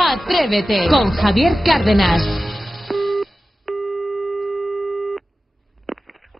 Atrévete con Javier Cárdenas.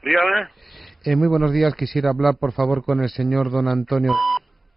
Dígame. Eh, muy buenos días. Quisiera hablar, por favor, con el señor don Antonio.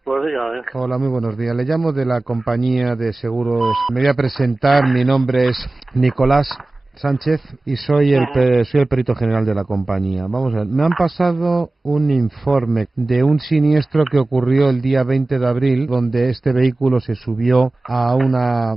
Pues dígame. Hola, muy buenos días. Le llamo de la compañía de seguros. Me voy a presentar. Mi nombre es Nicolás Sánchez y soy el, pe- soy el perito general de la compañía. Vamos a ver. Me han pasado un informe de un siniestro que ocurrió el día 20 de abril, donde este vehículo se subió a una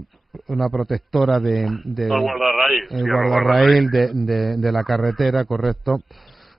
una protectora de, de El guardarraíl. el sí, guardarraíl de, de, de la carretera, correcto.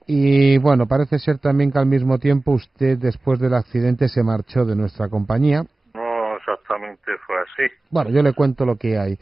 Y bueno, parece ser también que al mismo tiempo usted, después del accidente, se marchó de nuestra compañía. No exactamente fue así. Bueno, yo le cuento lo que hay.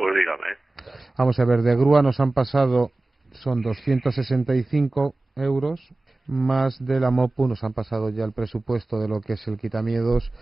Pues dígame. Vamos a ver, de grúa nos han pasado, son 265 euros, más de la MOPU nos han pasado ya el presupuesto de lo que es el quitamiedos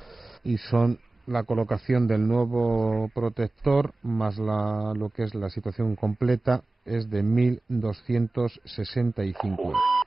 y son la colocación del nuevo protector más la, lo que es la situación completa es de 1.265 euros.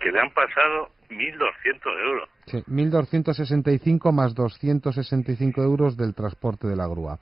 Que le han pasado 1.200 euros. Sí, 1.265 más 265 euros del transporte de la grúa.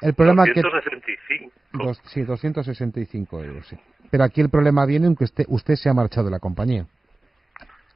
El problema que... 265. Dos, sí, 265 euros, sí. Pero aquí el problema viene en que usted, usted se ha marchado de la compañía.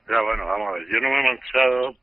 Ya bueno, vamos a ver. Yo no me he manchado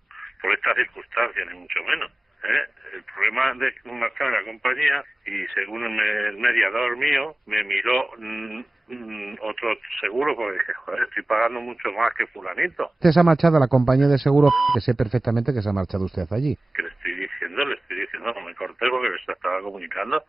por estas circunstancias, ni mucho menos. ¿Eh? El problema de marchar de la compañía y según el mediador mío me miró mm, mm, otro seguro porque dije, joder, estoy pagando mucho más que fulanito. Usted se ha marchado a la compañía de seguro, que sé perfectamente que se ha marchado usted allí. que le estoy diciendo, le estoy diciendo, no me corté porque estaba comunicando,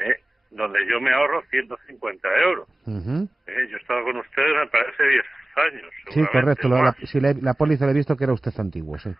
¿eh? donde yo me ahorro 150 euros. ¿eh? Yo he estado con ustedes, me parece, 10 años. Sí, correcto. la, si le- la póliza le he visto que era usted antiguo, sí.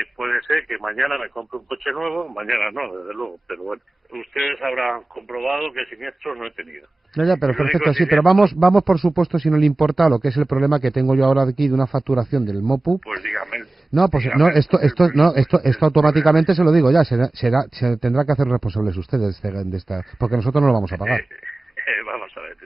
¿Eh? Puede ser que mañana me compre un coche nuevo, mañana no, desde luego, pero bueno, ustedes habrán comprobado que siniestro no he tenido. No, ya, pero perfecto, sí, pero vamos, vamos por supuesto, si no le importa, lo que es el problema que tengo yo ahora aquí de una facturación del MOPU. Pues dígame. No, pues dígame, no, esto, esto, no, esto, esto automáticamente se lo digo ya, será, será, se tendrá que hacer responsables ustedes de, de esta, porque nosotros no lo vamos a pagar. Eh, eh, vamos a ver.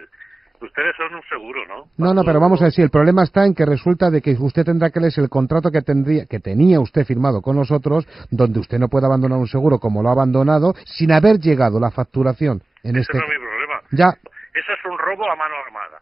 Ustedes son un seguro, ¿no? No, no, pero vamos a decir, el problema está en que resulta de que usted tendrá que leer el contrato que tendría, que tenía usted firmado con nosotros, donde usted no puede abandonar un seguro como lo ha abandonado, sin haber llegado la facturación en Ese este. no es mi problema. Ya, Eso es un robo a mano armada.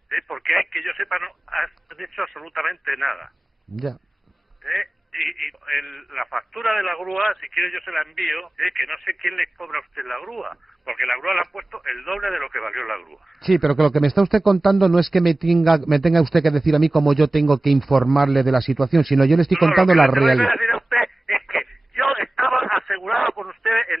¿Eh? Porque hay que yo sepa no has hecho absolutamente nada. ya. ¿Eh? Y, y el- la factura de la grúa, si quiere yo se la envío, ¿eh? que no sé quién le cobra a usted la grúa, porque la grúa le ha puesto el doble de lo que valió la grúa. Sí, pero que lo que me está usted contando no es que me tenga, me tenga usted que decir a mí cómo yo tengo que informarle de la situación, sino yo le estoy No, contando lo la que le tengo que realidad. decir a usted es que yo estaba asegurado con usted el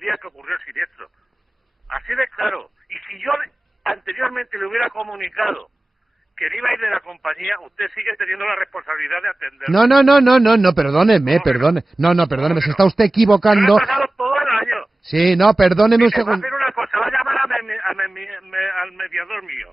día que ocurrió el siniestro. Así de claro. Y si yo anteriormente le hubiera comunicado que iba a ir de la compañía, usted sigue teniendo la responsabilidad de atender. No, no, no, no, no, no, perdóneme, perdone. No, no, perdóneme, ¿Cómo que se está usted equivocando. Todo el año. Sí, no, perdóneme un segundo. hacer una cosa, va a llamar a me- a me- me- al mediador mío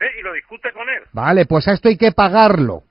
¿eh? y lo discute con él. Vale, pues a esto hay que pagarlo.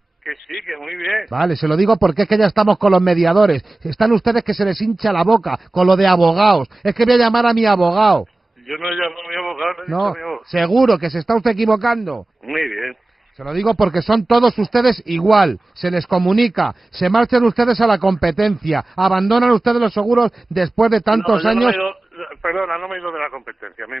Que sí, que muy bien. Vale, se lo digo porque es que ya estamos con los mediadores. Están ustedes que se les hincha la boca con lo de abogados. Es que voy a llamar a mi abogado. Yo no llamo a mi abogado, no he No, mi abogado. seguro que se está usted equivocando. Muy bien. Se lo digo porque son todos ustedes igual. Se les comunica. Se marchan ustedes a la competencia. Abandonan ustedes los seguros después de tantos No, yo no años. he ido- perdona, no me he ido de la competencia. Mi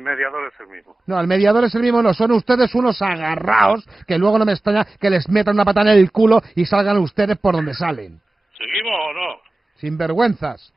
mediador es el mismo. No, el mediador es el mismo, no, son ustedes unos agarraos que luego no me extraña que les metan una patada en el culo y salgan ustedes por donde salen. ¿Seguimos o no? Sin vergüenzas.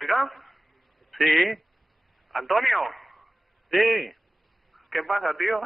¿Oiga? Sí. ¿Antonio? Sí. ¿Qué pasa, tío?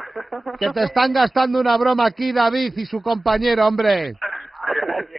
Que te están gastando una broma aquí, David y su compañero, hombre.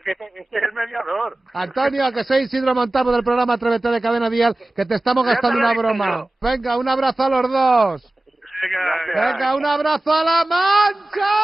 es este el mediador. Antonio, que soy Isidro Montalvo del programa Atrévete de Cadena Dial, que te estamos gastando una broma. Venga, un abrazo a los dos. Venga, Venga, un abrazo a la mancha.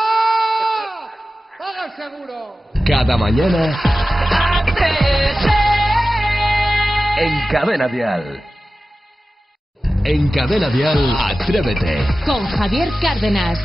Paga el seguro. Cada mañana en Cadena Dial. En Cadena Dial, Atrévete. Con Javier Cárdenas.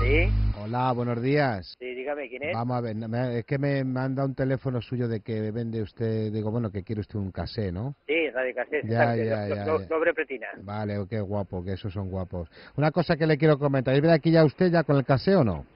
Sí, Hola, buenos días. sí, dígame quién es. Vamos a ver, es que me manda un teléfono suyo de que vende usted, digo, bueno, que quiere usted un casé, ¿no? Sí, Radio Cassette. Ya, ya, do- ya, do- ya. Doble pretina. Vale, oh, qué guapo, que esos son guapos. Una cosa que le quiero comentar, ¿es verdad aquí ya usted ya con el casé o no?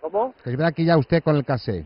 ¿Cómo? ¿Es verdad aquí ya usted con el casé?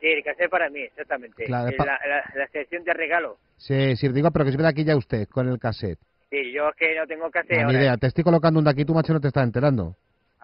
Sí, el cassette para mí, exactamente. Claro, es Eh, pa- la, la, la sección de regalo. Sí, sí, digo, pero que se ve aquí ya usted, con el cassette. Sí, yo es que no tengo que hacer ni idea, te estoy colocando un de aquí, tú macho no te estás enterando.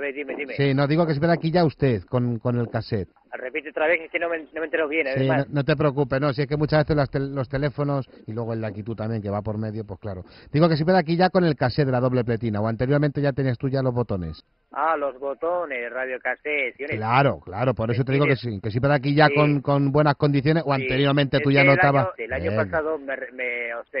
Ver, dime, dime. Sí, no, digo que se ve aquí ya usted, con, con el cassette. Repite otra vez, es que no me, no me entero bien, Sí, no, te preocupes, no, si es que muchas veces las tel- los teléfonos, y luego el de aquí tú también, que va por medio, pues claro. Digo que se ve aquí ya con el cassette de la doble pletina, o anteriormente ya tenías tú ya los botones. Ah, los botones, radiocassette, ¿sí? Claro, claro, por eso te digo que sí. sí, que si ve aquí ya Sí. con, con buenas condiciones, o anteriormente tú ya el notabas... año- El año Venga. pasado me, me, o sea,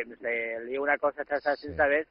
me leí una cosa esta sin saber,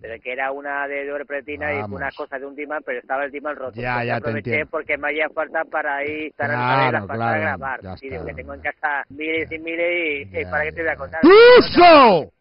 pero que era una de doble pretina y Vamos. una cosa de un dimán, pero estaba el dimán roto. Ya, ya te entiendo. porque me hacía falta para ir estar Claro, a la para claro, grabar. ya Sí, digo que tengo en casa miles y miles y, y para qué te voy a contar. ¡Uso!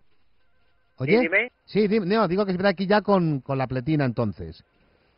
Oye, Sí, dime. sí, dime, no, digo que se ve aquí ya con, con la pletina entonces.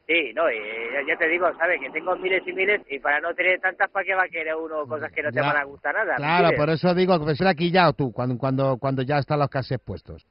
Sí, no, y ya, te digo, ¿sabes? Que tengo miles y miles y para no tener tantas, ¿para qué va a querer uno cosas que no te van a gustar nada? Claro, por eso digo que se ve aquí ya tú, cuando, cuando, cuando ya están los cassettes puestos.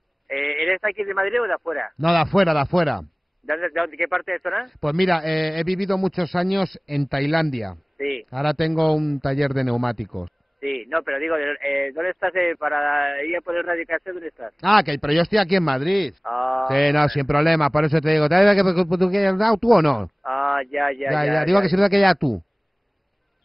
¿Eres aquí de Madrid o de afuera? No, de afuera, de afuera. ¿De, dónde- de dónde- qué parte de zona? Pues mira, eh, he vivido muchos años en Tailandia. Sí, Ahora tengo un taller de neumáticos. sí, no, pero digo, eh, ¿dónde estás eh, para ir a poder radicarse? ¿Dónde estás? Ah, que pero yo estoy aquí en Madrid. Ah, Sí, no, sin problema, por eso te digo. ¿Te que tú quieres dado tú o no? ah, ya, ya, Ya, ya. ya, digo ya. que se ve que ya tú.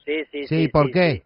Sí, sí, Sí, ¿por sí, qué?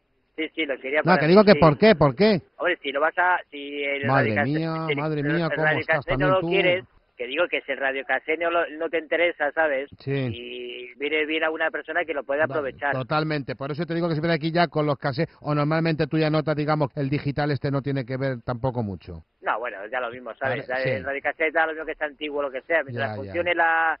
Sí. Sí, lo quería No, para que digo que sí. por qué, por qué. Hombre, si lo vas a... Si el Madre mía, si madre el- mía, el ¿cómo estás también no lo tú? quieres, que digo que si el radiocassette no, te interesa, ¿sabes? Sí. Y viene bien a una persona que lo puede aprovechar. Totalmente, por eso te digo que ve aquí ya con los cassettes, o normalmente tú ya notas, digamos, el digital este no tiene que ver tampoco mucho. No, bueno, ya lo mismo, ¿sabes? Vale, sí. El radiocassette da lo mismo que está antiguo, lo que sea. Mientras Ya, ya. funcione la,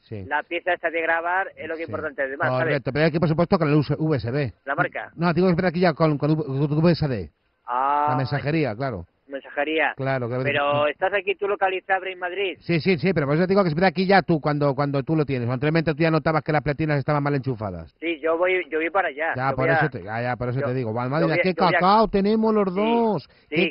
Sí. la pieza esta de grabar, es lo que Sí. importante. Además, ¿sabes? Correcto, pero aquí por supuesto con el US- USB. La marca. No, digo que espera aquí ya con, con USB. Ah, La mensajería, claro. Mensajería. Claro, que- Pero estás aquí tú localizado en Madrid. Sí, sí, sí, pero por eso te digo que espera aquí ya tú cuando, cuando tú lo tienes. Anteriormente tú ya notabas que las platinas estaban mal enchufadas. Sí, yo voy, yo voy para allá. Ya, Yo por a- eso te, ya, ya, por eso yo- te digo. Madre mía, qué a- cacao tenemos los Sí, dos. sí, qué ¿qué te-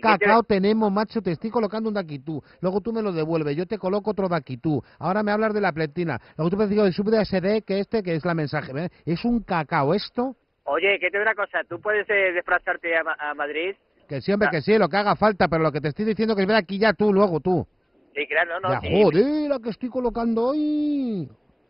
cacao tenemos, macho. Te estoy colocando un de aquí tú. Luego tú me lo devuelves. Yo te coloco otro de aquí tú. Ahora me hablas de la pletina. Luego tú me dices, sube de SD, que este, que es la mensaje. ¿ves? Es un cacao esto. Oye, que te una cosa, ¿tú puedes eh, desplazarte a Madrid? Que siempre Ah. que sí, lo que haga falta, pero lo que te estoy diciendo que es ver aquí ya tú, luego tú. Sí, claro, no, no. ya, sí. joder, la que estoy colocando hoy.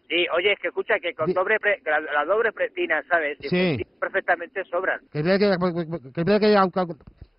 Sí, oye, es que escucha que con doble pre- la, la doble pretina, ¿sabes? Sí. perfectamente sobran. Que es ver que, que, que, ya-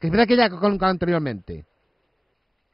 que ver que ya con, con anteriormente.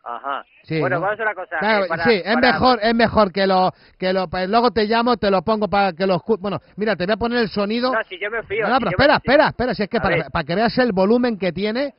Ajá. Sí, bueno, ¿no? vamos a una cosa. Claro, eh, para- sí, es mejor, es mejor que lo, que lo, pues luego te llamo, te lo pongo para que lo Bueno, mira, te voy a poner el sonido. No, si yo me fío. No, no, si pero me- espera, espera, espera, si es que para, para que veas el volumen que tiene,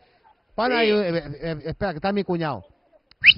pon Sí. ahí, eh, eh, espera, que está mi cuñado.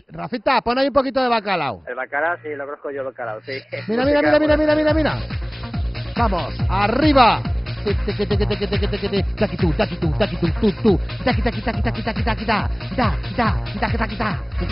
Rafita, pon ahí un poquito de bacalao. El bacalao, sí, lo conozco yo, el bacalao, sí. Mira, mira, mira, mira, mira, mira, mira. Vamos, arriba. ¿En qué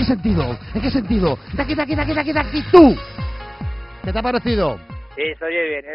sentido? ¿En qué sentido? ¿Qué te ha parecido? Sí, se oye bien,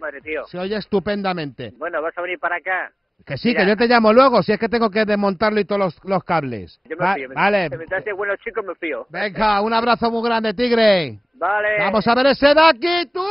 madre, tío. Se oye estupendamente. Bueno, vas a venir para acá. Que sí, Mira. que yo te llamo luego, si es que tengo que desmontarlo y todos los, los cables. Yo me Va- fío. vale. Mientras seas buenos chicos, me fío. Venga, un abrazo muy grande, tigre. Vale. Vamos a ver ese aquí, tú.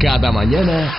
Cada mañana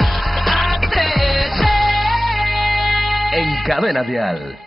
en Cadena Dial.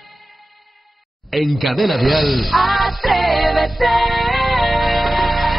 En Cadena Dial.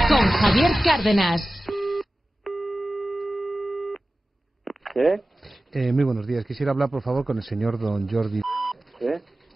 Con Javier Cárdenas. ¿Sí? Eh, muy buenos días. Quisiera hablar, por favor, con el señor don Jordi. ¿Sí?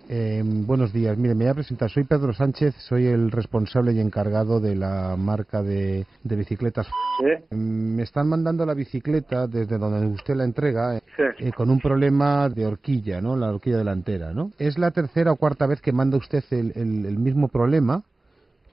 Eh, buenos días. Mire, me voy a presentar. Soy Pedro Sánchez, soy el responsable y encargado de la marca de, de bicicletas. ¿Sí? Mm, Me están mandando la bicicleta desde donde usted la entrega eh, Sí. eh, con un problema de horquilla, ¿no? La horquilla delantera, ¿no? Es la tercera o cuarta vez que manda usted el, el- el mismo problema.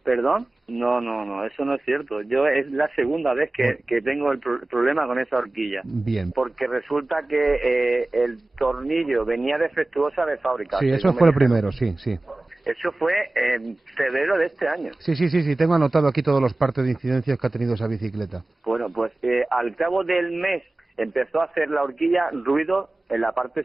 ¿Perdón? No, no, no, eso no es cierto. Yo es la segunda vez que, que tengo el pro- problema con esa horquilla. Bien. Porque resulta que eh, el tornillo venía defectuosa de fábrica. Sí, eso fue lo primero, sí, sí. Eso fue en febrero de este año. Sí, sí, sí, sí. Tengo anotado aquí todos los partes de incidencias que ha tenido esa bicicleta. Bueno, pues eh, al cabo del mes empezó a hacer la horquilla ruido en la parte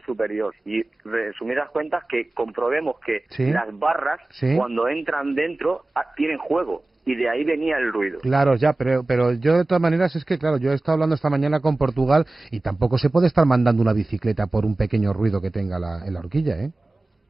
superior. Y resumidas cuentas que comprobemos que Sí. las barras, Sí. cuando entran dentro, ah, tienen juego. Y de ahí venía el ruido. Claro, ya, pero, pero yo de todas maneras es que, claro, yo he estado hablando esta mañana con Portugal y tampoco se puede estar mandando una bicicleta por un pequeño ruido que tenga la, en la horquilla, ¿eh?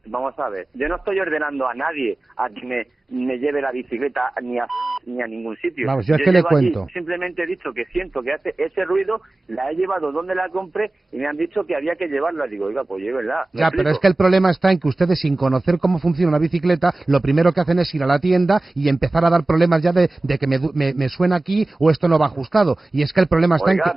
Vamos a ver, yo no estoy ordenando a nadie a que me, me lleve la bicicleta ni a ni a ningún sitio. Vamos, yo es que le cuento. simplemente he dicho que siento que hace ese ruido, la he llevado donde la compré y me han dicho que había que llevarla. Digo, oiga, pues llévenla. ¿Me Ya, pero es que el problema está en que ustedes, sin conocer cómo funciona una bicicleta, lo primero que hacen es ir a la tienda y empezar a dar problemas ya de, de que me, me- me suena aquí o esto no va ajustado. Y es que el problema está Oiga, en que...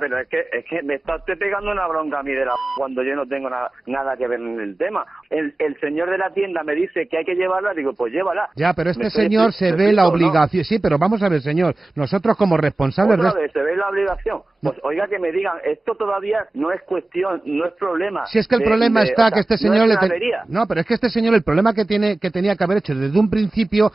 pero es que, es que me está usted pegando una bronca a mí de la cuando yo no tengo nada, nada que ver en el tema. El, el señor de la tienda me dice que hay que llevarla, digo, pues llévala. Ya, pero ¿Me este señor se ve la no? obligación... Sí, pero vamos a ver, señor. Nosotros como responsables... Otra vez, se ve la obligación. Pues oiga que me digan, esto todavía no es cuestión, no es problema. Si es que el de- problema de- está o sea, que este no señor es le. No, pero es que este señor el problema que tiene que tenía que haber hecho desde un principio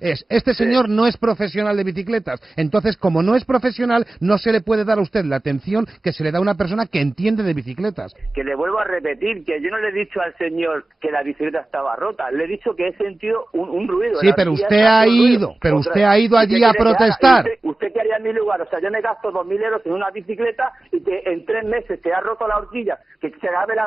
es este Sí. señor no es profesional de bicicletas. Entonces, como no es profesional, no se le puede dar a usted la atención que se le da a una persona que entiende de bicicletas. Que le vuelvo a repetir, que yo no le he dicho al señor que la bicicleta estaba rota, le he dicho que he sentido un, un ruido. Sí, pero usted ha ido, pero usted ha ido ¿Y allí a que haga? protestar. ¿Usted, usted qué haría en mi lugar? O sea, yo me gasto dos mil euros en una bicicleta y que en tres meses te ha roto la horquilla, que se acabe la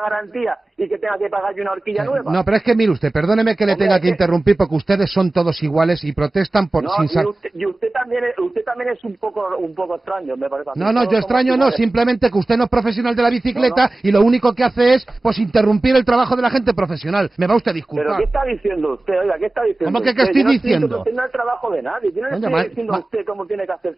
garantía y que tenga que pagar yo una horquilla nueva. No, pero es que mire usted, perdóneme que le Hombre, tenga que que- interrumpir porque ustedes son todos iguales y protestan por No, sin y usted, y usted también es, usted también es un poco un poco extraño, me parece. No, no, yo extraño no, simplemente que usted no es profesional de la bicicleta No, no. y lo único que hace es pues interrumpir el trabajo de la gente profesional. Me va usted a Pero disculpar. ¿qué está diciendo usted? Oiga, ¿qué está diciendo ¿Cómo que qué estoy no diciendo? interrumpiendo el trabajo de nadie. Yo no le estoy diciendo a usted cómo tiene que hacer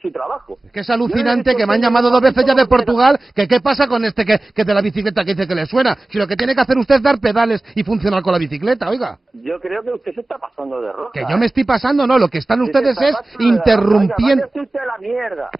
su trabajo. Que es alucinante que me han llamado dos veces ya de Portugal, que qué pasa con este que, que de la bicicleta que dice que le suena. Si lo que tiene que hacer usted es dar pedales y funcionar con la bicicleta, oiga. Yo creo que usted se está pasando de roca. Que yo me estoy pasando, no, lo que están Sí, ustedes está es interrumpiendo. Oiga, usted a la mierda.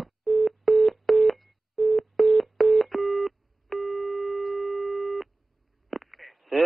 Sí,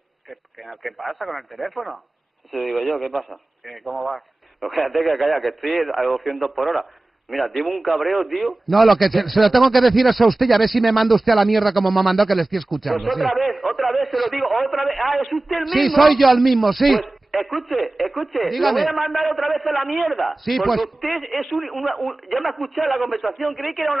¿Qué, qué, qué pasa con el teléfono? eso digo yo, ¿qué pasa? ¿Qué- ¿Cómo vas? No, cállate que calla, que estoy a 200 por hora. Mira, tengo un cabreo, tío. No, lo que se, se lo tengo que decir es a usted y a ver si me manda usted a la mierda como me ha mandado que le estoy escuchando. Pues sí. otra vez, otra vez se lo digo, otra vez. Ah, es usted el mismo. Sí, soy yo el mismo, sí. Pues escuche, escuche, Dígame. lo voy a mandar otra vez a la mierda. Sí, porque pues- usted es un, una- un- ya me ha escuchado la conversación, creí que era un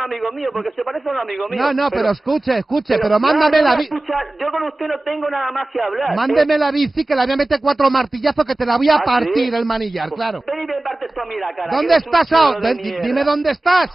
amigo mío, porque se parece a un amigo mío. No, no, pero, escuche, escuche, pero, mándame no la bici. Yo con usted no tengo nada más que hablar. Mándeme ¿eh? la bici que la voy a meter cuatro martillazos que te la voy a ¿Ah, partir sí? el manillar, Pues claro. Ven y me partes tú a mí la cara. ¿Dónde estás ahora? dime dónde estás.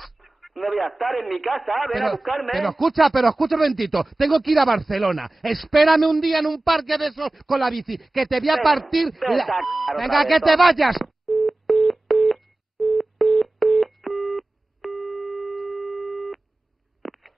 No voy a estar en mi casa, ven a Pero, buscarme. pero escucha, pero escucha un momentito. Tengo que ir a Barcelona. Espérame un día en un parque de esos con la bici, que te voy a partir. la- a Venga, que te vayas.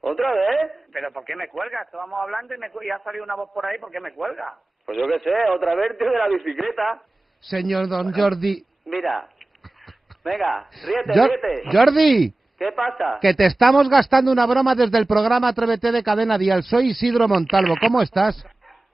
¿Otra vez? ¿Pero por qué me cuelgas? Estábamos hablando y, me, cu- y ha salido una voz por ahí, ¿por qué me cuelga? Pues yo qué sé, otra vez tío de la bicicleta. Señor Don Jordi. Mira. Venga, ríete, Jo- ríete. Jordi, ¿Qué pasa? que te estamos gastando una broma desde el programa Atrévete de Cadena Dial. Soy Isidro Montalvo. ¿Cómo estás?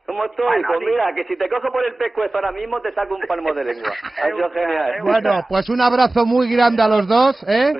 ¿Cómo estoy? Bueno, pues mira, que si te cojo por el pescuezo ahora mismo te saco un palmo de lengua. Ha sido genial. Bueno, pues un abrazo muy grande a los dos, ¿eh?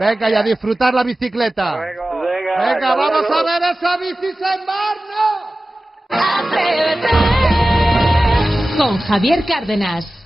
Venga, y a disfrutar la bicicleta. Luego. Venga, Venga, vamos luego. a ver esa bici. Con Javier Cárdenas.